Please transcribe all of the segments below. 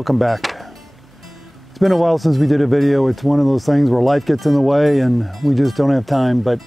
welcome back. It's been a while since we did a video. It's one of those things where life gets in the way and we just don't have time, but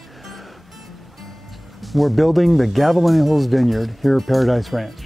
we're building the Gavilan Hills Vineyard here at Paradise Ranch.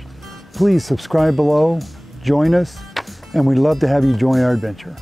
Please subscribe below, join us, and we'd love to have you join our adventure.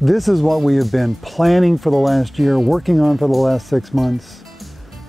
This is what we have been planning for the last year, working on for the last six months.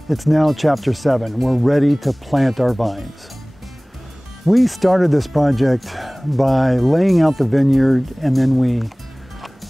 It's now chapter seven. We're ready to plant our vines. We started this project by laying out the vineyard and then we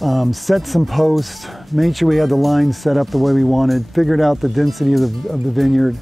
um, set some posts, made sure we had the lines set up the way we wanted, figured out the density of the, of the vineyard.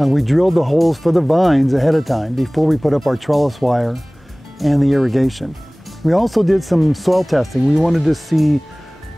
Uh, we drilled the holes for the vines ahead of time before we put up our trellis wire and the irrigation. We also did some soil testing. We wanted to see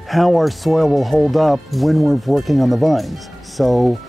how our soil will hold up when we're working on the vines. So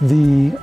the,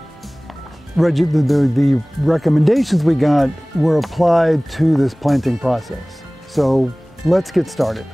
the, the, the recommendations we got were applied to this planting process. So let's get started.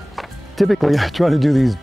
Typically I try to do these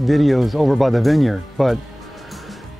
videos over by the vineyard, but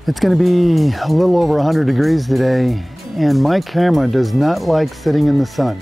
it's gonna be a little over 100 degrees today and my camera does not like sitting in the sun.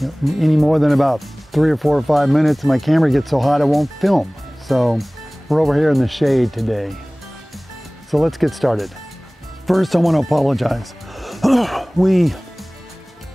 You know, any more than about three or four or five minutes, my camera gets so hot it won't film. So we're over here in the shade today. So let's get started. First, I want to apologize. we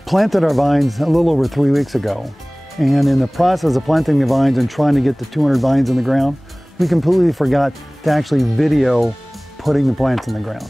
planted our vines a little over three weeks ago. And in the process of planting the vines and trying to get the 200 vines in the ground, we completely forgot to actually video putting the plants in the ground.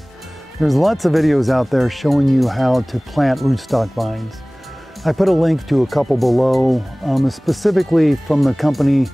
There's lots of videos out there showing you how to plant rootstock vines. I put a link to a couple below, um, specifically from the company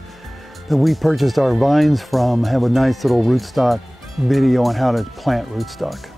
that we purchased our vines from, have a nice little rootstock video on how to plant rootstock.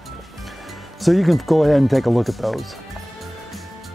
So you can go ahead and take a look at those.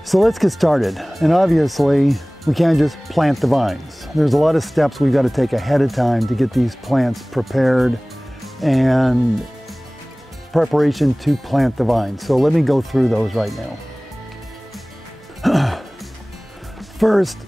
So let's get started. And obviously, we can't just plant the vines. There's a lot of steps we've got to take ahead of time to get these plants prepared and preparation to plant the vines. So let me go through those right now. First,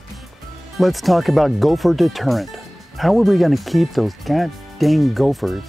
let's talk about gopher deterrent. How are we going to keep those god dang gophers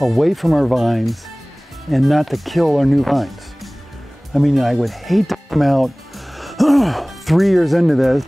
away from our vines and not to kill our new vines? I mean, I would hate to come out three years into this,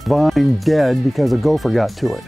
vine dead because a gopher got to it.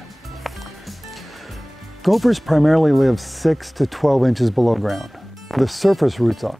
Gophers primarily live 6 to 12 inches below ground. The surface roots are.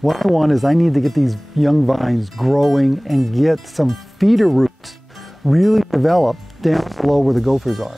What I want is I need to get these young vines growing and get some feeder roots really developed down below where the gophers are.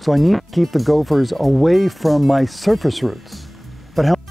So I need to keep the gophers away from my surface roots.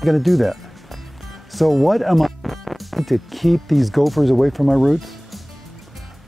To do that? So what am I to keep these gophers away from my roots?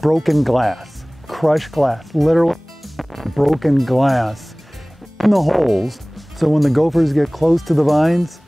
Broken glass, crushed glass, literally broken glass in the holes. So when the gophers get close to the vines,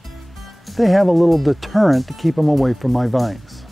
they have a little deterrent to keep them away from my vines.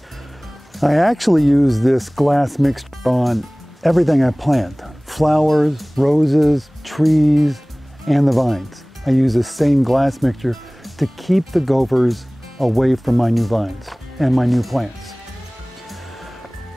I actually use this glass mixture on everything I plant. Flowers, roses, trees, and the vines. I use the same glass mixture to keep the gophers away from my new vines and my new plants.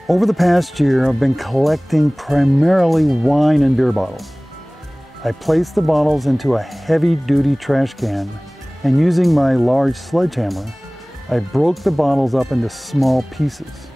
Over the past year, I've been collecting primarily wine and beer bottles. I place the bottles into a heavy-duty trash can and using my large sledgehammer, I broke the bottles up into small pieces.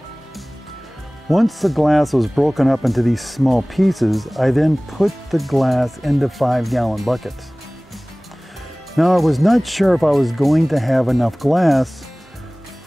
Once the glass was broken up into these small pieces, I then put the glass into five gallon buckets. Now I was not sure if I was going to have enough glass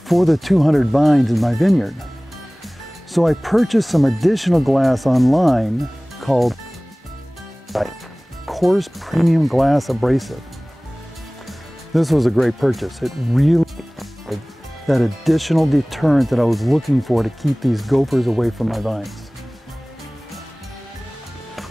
for the 200 vines in my vineyard. So I purchased some additional glass online called Coarse Premium Glass Abrasive. This was a great purchase. It really that additional deterrent that I was looking for to keep these gophers away from my vines.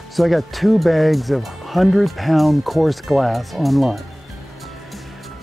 So I got two bags of 100 pound coarse glass online.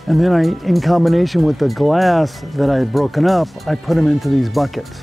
And then I, in combination with the glass that I had broken up, I put them into these buckets.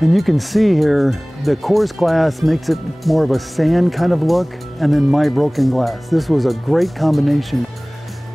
And you can see here, the coarse glass makes it more of a sand kind of look, and then my broken glass. This was a great combination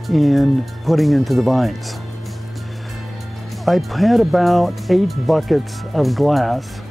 in putting into the vines. I had about eight buckets of glass,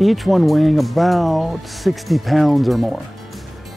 each one weighing about 60 pounds or more,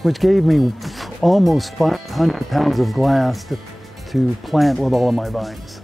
which gave me almost 500 pounds of glass to, to plant with all of my vines.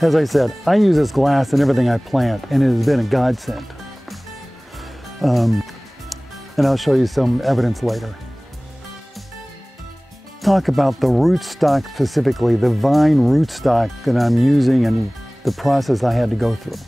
As I said, I use this glass in everything I plant and it has been a godsend. Um, and I'll show you some evidence later. Talk about the rootstock specifically, the vine rootstock that I'm using and the process I had to go through.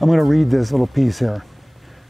I'm going to read this little piece here.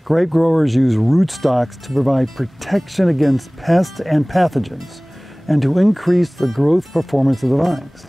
Grape growers use rootstocks to provide protection against pests and pathogens and to increase the growth performance of the vines.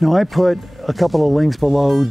Now I put a couple of links below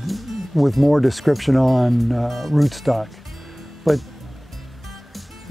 with more description on uh, rootstock, but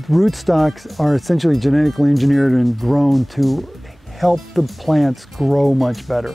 rootstocks are essentially genetically engineered and grown to help the plants grow much better.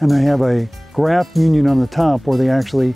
And they have a graft union on the top where they actually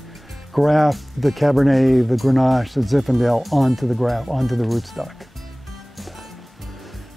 graft the Cabernet, the Grenache, the Zinfandel onto the graft, onto the rootstock.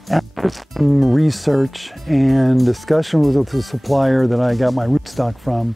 After some research and discussion with the supplier that I got my rootstock from,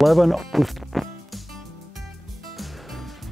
1103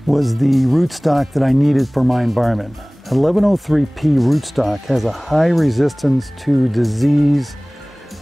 was the rootstock that I needed for my environment. 1103P rootstock has a high resistance to disease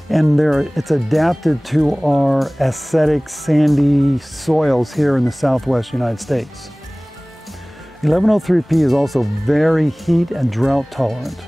and it's adapted to our acidic, sandy soils here in the southwest United States. 1103P is also very heat and drought tolerant,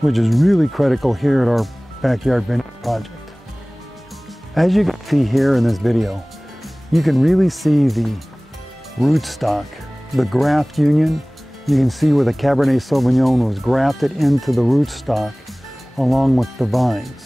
which is really critical here at our backyard vineyard project. As you can see here in this video, you can really see the rootstock, the graft union. You can see where the Cabernet Sauvignon was grafted into the rootstock along with the vines.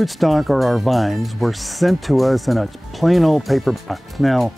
Rootstock or our vines were sent to us in a plain old paper box. Now,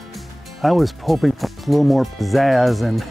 I was hoping for a little more pizzazz and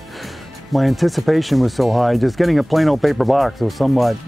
my anticipation was so high, just getting a plain old paper box was somewhat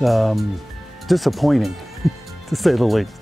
um, disappointing, to say the least.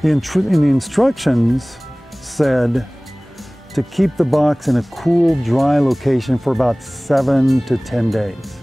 The, in the instructions said to keep the box in a cool, dry location for about seven to 10 days.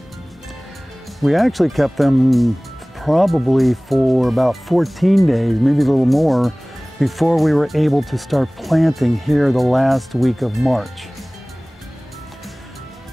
We actually kept them probably for about 14 days, maybe a little more, before we were able to start planting here the last week of March.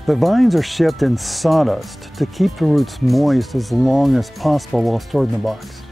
The vines are shipped in sawdust to keep the roots moist as long as possible while stored in the box.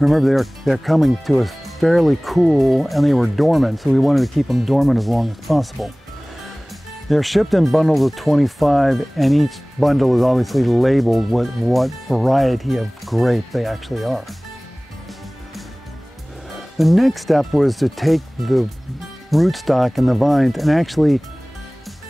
Remember, they're, they're coming to us fairly cool and they were dormant, so we wanted to keep them dormant as long as possible. They're shipped in bundles of 25 and each bundle is obviously labeled with what variety of grape they actually are. The next step was to take the rootstock and the vines and actually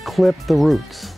clip the roots.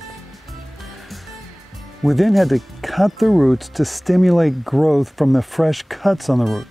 We then had to cut the roots to stimulate growth from the fresh cuts on the root.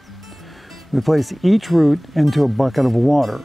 We place each root into a bucket of water.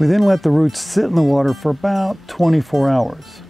We then let the roots sit in the water for about 24 hours.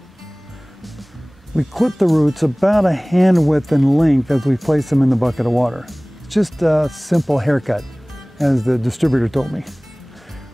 We clip the roots about a hand width in length as we place them in the bucket of water. It's just a simple haircut, as the distributor told me.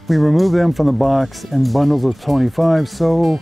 We remove them from the box in bundles of 25, so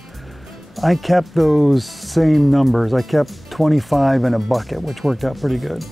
I kept those same numbers. I kept 25 in a bucket, which worked out pretty good.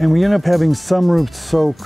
And we end up having some roots soak,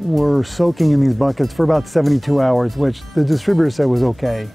were soaking in these buckets for about 72 hours, which the distributor said was okay,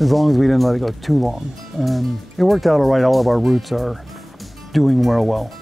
as long as we didn't let it go too long. Um, it worked out all right. All of our roots are doing real well.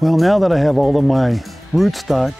Well, now that I have all of my rootstock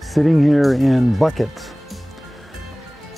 sitting here in buckets,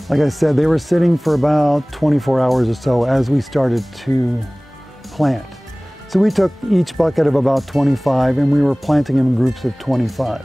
like I said, they were sitting for about 24 hours or so as we started to plant. So we took each bucket of about 25 and we were planting them in groups of 25.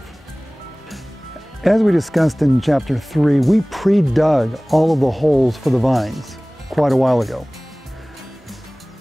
As we discussed in chapter 3, we pre-dug all of the holes for the vines quite a while ago.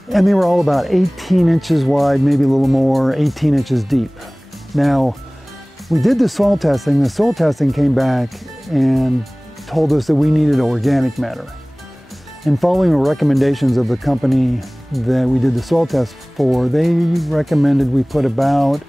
And they were all about 18 inches wide, maybe a little more, 18 inches deep. Now, we did the soil testing. The soil testing came back and told us that we needed organic matter. And following the recommendations of the company that we did the soil test for, they recommended we put about,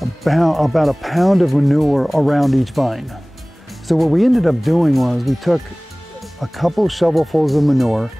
about, about a pound of manure around each vine. So what we ended up doing was we took a couple shovelfuls of manure,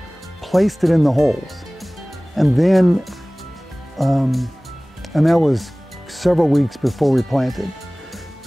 placed it in the holes, and then, um, and that was several weeks before we planted.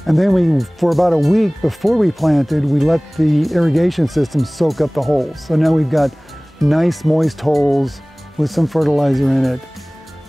And then we, for about a week before we planted, we let the irrigation system soak up the holes. So now we've got nice moist holes with some fertilizer in it,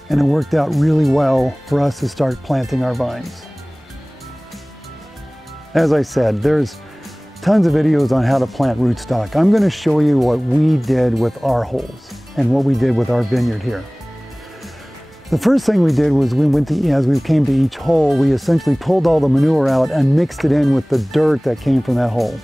and it worked out really well for us to start planting our vines. As I said, there's tons of videos on how to plant rootstock. I'm going to show you what we did with our holes and what we did with our vineyard here. The first thing we did was we went to, as we came to each hole, we essentially pulled all the manure out and mixed it in with the dirt that came from that hole,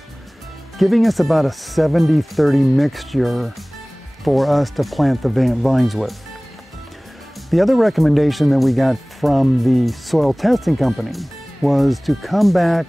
giving us about a 70-30 mixture for us to plant the vines with. The other recommendation that we got from the soil testing company was to come back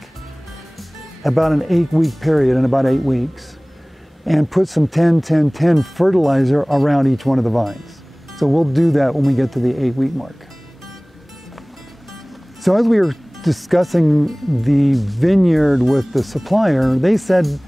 about an eight week period in about eight weeks and put some 10, 10, 10 fertilizer around each one of the vines. So we'll do that when we get to the eight week mark. So as we were discussing the vineyard with the supplier, they said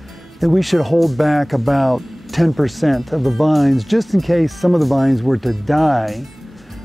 that we should hold back about 10% of the vines just in case some of the vines were to die,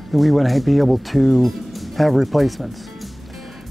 that we would be able to have replacements.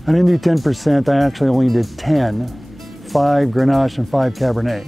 I didn't do 10%, I actually only did 10, five Grenache and five Cabernet.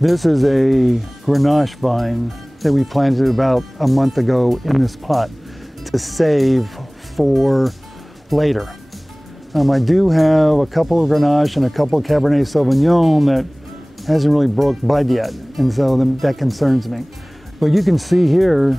This is a Grenache vine that we planted about a month ago in this pot to save for later. Um, I do have a couple of Grenache and a couple of Cabernet Sauvignon that hasn't really broke bud yet, and so that concerns me. But you can see here,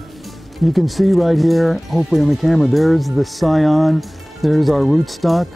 you can see right here, hopefully on the camera, there's the scion, there's our rootstock.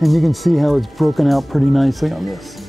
And you can see how it's broken out pretty nicely on this.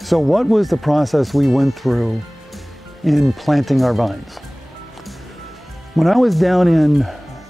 So what was the process we went through in planting our vines? When I was down in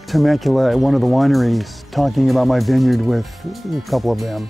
Temecula at one of the wineries talking about my vineyard with a couple of them,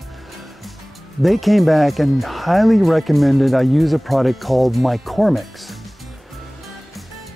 they came back and highly recommended I use a product called Mycormix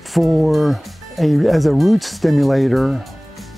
for a, as a root stimulator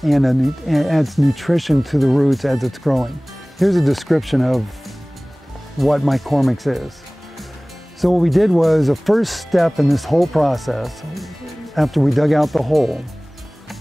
and, a, adds nutrition to the roots as it's growing. Here's a description of what Mycormix is. So what we did was the first step in this whole process, after we dug out the hole,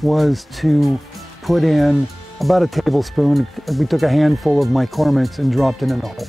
was to put in about a tablespoon. We took a handful of my Mycormix and dropped it in the hole.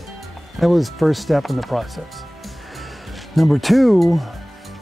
That was first step in the process. Number two,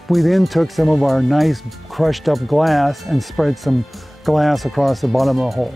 we then took some of our nice crushed up glass and spread some glass across the bottom of the hole.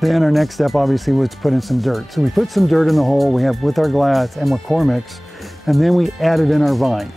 Then our next step obviously was to put in some dirt. So we put some dirt in the hole we have with our glass and Mycormix, and then we added in our vine.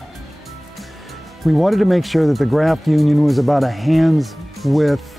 We wanted to make sure that the graft union was about a hand's width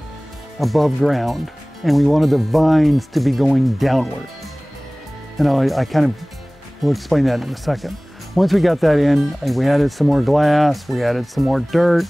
above ground, and we wanted the vines to be going downward. And I, I kind of will explain that in a second. Once we got that in, we added some more glass, we added some more dirt,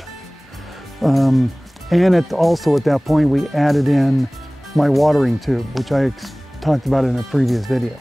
um, and at, also at that point we added in my watering tube, which I talked about in a previous video.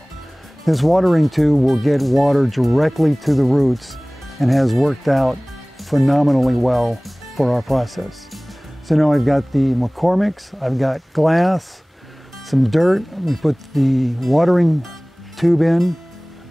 This watering tube will get water directly to the roots and has worked out phenomenally well for our process. So now I've got the Mycormix, I've got glass, some dirt, we put the watering tube in,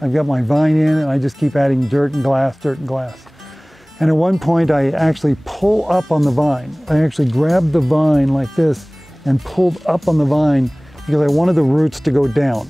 I've got my vine in, and I just keep adding dirt and glass, dirt and glass. And at one point I actually pull up on the vine. I actually grabbed the vine like this and pulled up on the vine because I wanted the roots to go down.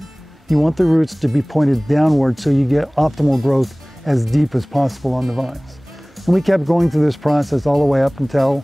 You want the roots to be pointed downward so you get optimal growth as deep as possible on the vines. And we kept going through this process all the way up until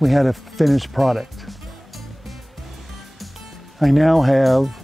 we had a finished product. I now have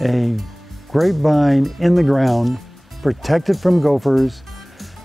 a grapevine in the ground, protected from gophers,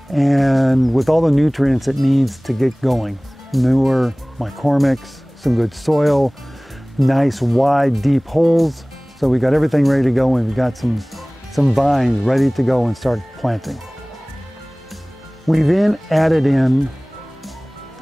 and with all the nutrients it needs to get going. Manure, Mycormix, some good soil, nice wide deep holes. So we got everything ready to go and we got some, some vines ready to go and start planting. We then added in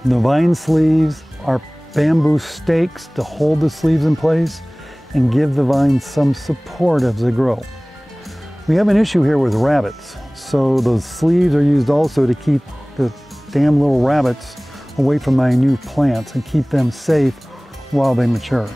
the vine sleeves, are bamboo stakes to hold the sleeves in place and give the vines some support as they grow. We have an issue here with rabbits, so those sleeves are used also to keep the damn little rabbits away from my new plants and keep them safe while they mature.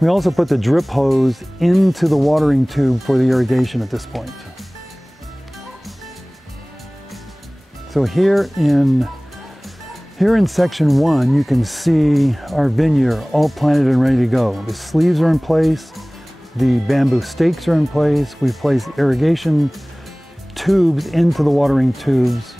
We also put the drip hose into the watering tube for the irrigation at this point. So here in here in section one, you can see our vineyard all planted and ready to go. The sleeves are in place. The bamboo stakes are in place. We've placed irrigation tubes into the watering tubes.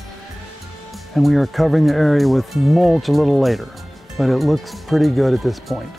And we are covering the area with mulch a little later, but it looks pretty good at this point.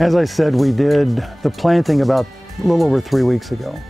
As I said, we did the planting about a little over three weeks ago.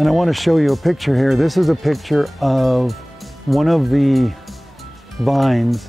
And I want to show you a picture here. This is a picture of one of the vines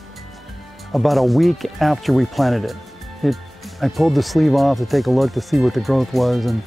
about a week after we planted it. it. I pulled the sleeve off to take a look to see what the growth was and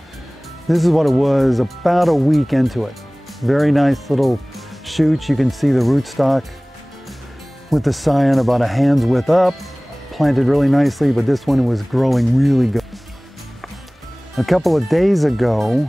this is what it was about a week into it. Very nice little shoots. You can see the rootstock with the scion about a hand's width up, planted really nicely, but this one was growing really good. A couple of days ago,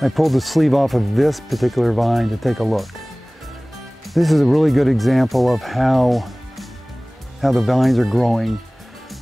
I pulled the sleeve off of this particular vine to take a look. This is a really good example of how, how the vines are growing.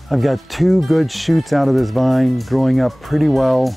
I've got two good shoots out of this vine growing up pretty well.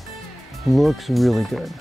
Looks really good.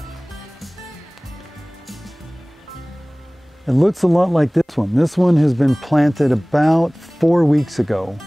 It looks a lot like this one. This one has been planted about four weeks ago.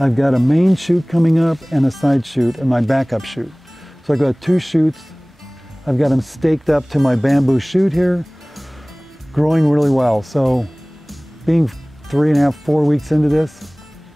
I've got a main shoot coming up and a side shoot and my backup shoot. So I've got two shoots. I've got them staked up to my bamboo shoot here, growing really well. So being three and a half, four weeks into this,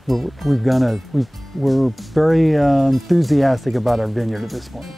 we're, we've gonna, we, we're very uh, enthusiastic about our vineyard at this point.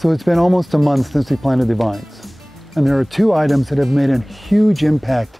So it's been almost a month since we planted the vines. And there are two items that have made a huge impact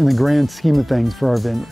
in the grand scheme of things for our vineyard.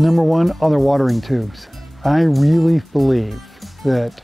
Number one other watering tubes. I really believe that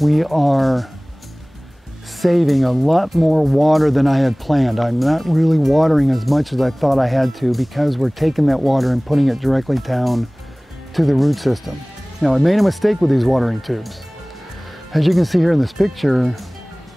we are saving a lot more water than I had planned. I'm not really watering as much as I thought I had to because we're taking that water and putting it directly down to the root system. Now I made a mistake with these watering tubes. As you can see here in this picture,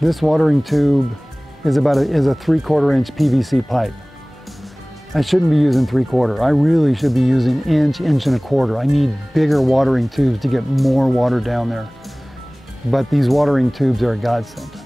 this watering tube is about a, is a three quarter inch PVC pipe. I shouldn't be using three quarter. I really should be using inch, inch and a quarter. I need bigger watering tubes to get more water down there. But these watering tubes are a godsend.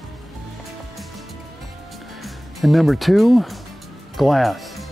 And number two, glass.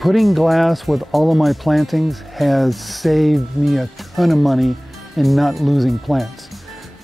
Putting glass with all of my plantings has saved me a ton of money in not losing plants.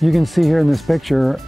You can see here in this picture,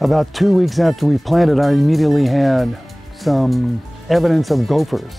about two weeks after we planted, I immediately had some evidence of gophers.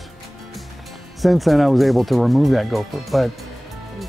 Since then, I was able to remove that gopher, but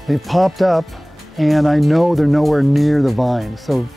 they popped up and I know they're nowhere near the vines. So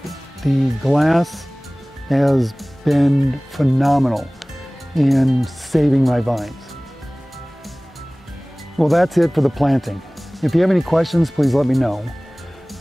the glass has been phenomenal in saving my vines. Well, that's it for the planting. If you have any questions, please let me know.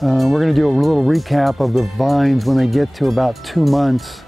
Uh, we're going to do a little recap of the vines when they get to about two months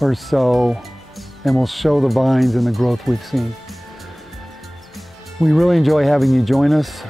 or so, and we'll show the vines and the growth we've seen. We really enjoy having you join us.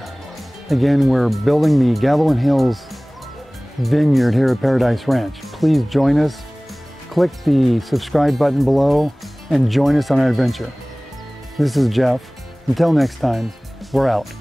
Again, we're building the Gavilan Hills vineyard here at Paradise Ranch. Please join us. Click the subscribe button below and join us on our adventure. This is Jeff. Until next time, we're out.